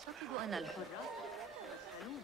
أعتقد أن الحراس يسألون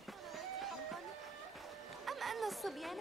أم أن الصبيان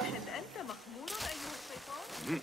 هل أنت مخمور أيها الشيطان؟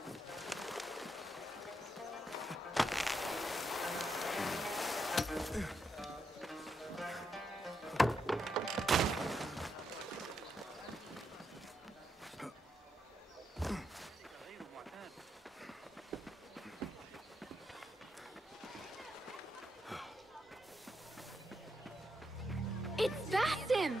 It's Basim!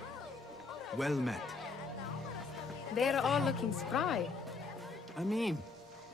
Well met. They're all looking spry. Amin,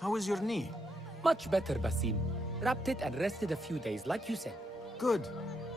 how is your knee? Much better, Basim. Wrapped it and rested a few days, like you said. Good.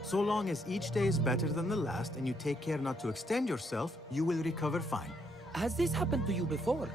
So long as each day is better than the last and you take care not to extend yourself, you will recover fine. Has this happened to you before?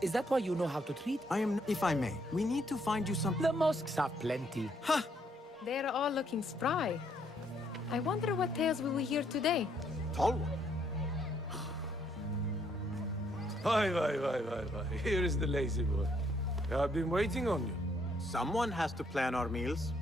Is that why you know how to treat? I am, if I may, we need to find you some. The mosques have plenty. Ha! They're all looking spry. I wonder what tales will we hear today? Tall one. Hi, hi, hi, hi, hi. Here is the lazy boy. I've been waiting on you. Someone has to plan our meals.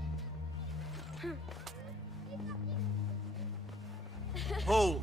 Hold.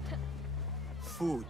Food.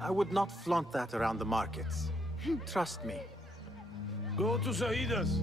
I would not flaunt that around the markets. Trust me. Go to Saida's.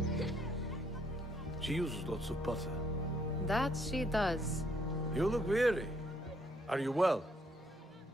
She uses lots of butter. That she does. You look weary. Are you well?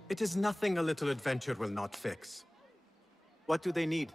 It is nothing a little adventure will not fix. What do they need?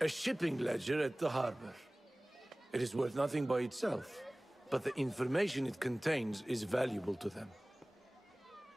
A shipping ledger at the harbor. It is worth nothing by itself, but the information it contains is valuable to them.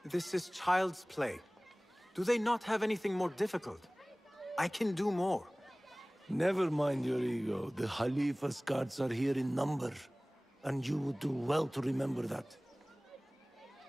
This is child's play. Do they not have anything more difficult? I can do more. Never mind your ego. The Khalifa's guards are here in number, and you would do well to remember that.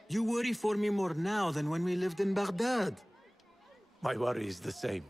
You worry for me more now than when we lived in Baghdad. My worry is the same.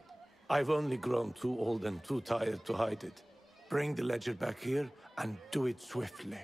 I've only grown too old and too tired to hide it. Bring the ledger back here, and do it swiftly.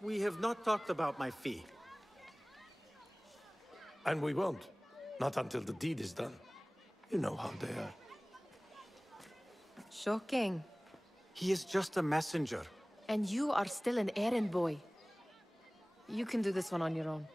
We have not talked about my fee. And we won't. Not until the deed is done. You know how they are. Shocking. He is just a messenger. And you are still an errand boy. You can do this one on your own.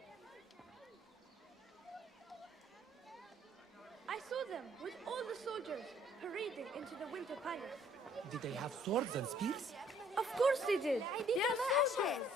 I saw them with all the soldiers parading into the Winter Palace. Did they have swords and spears? Of course they did. They are soldiers.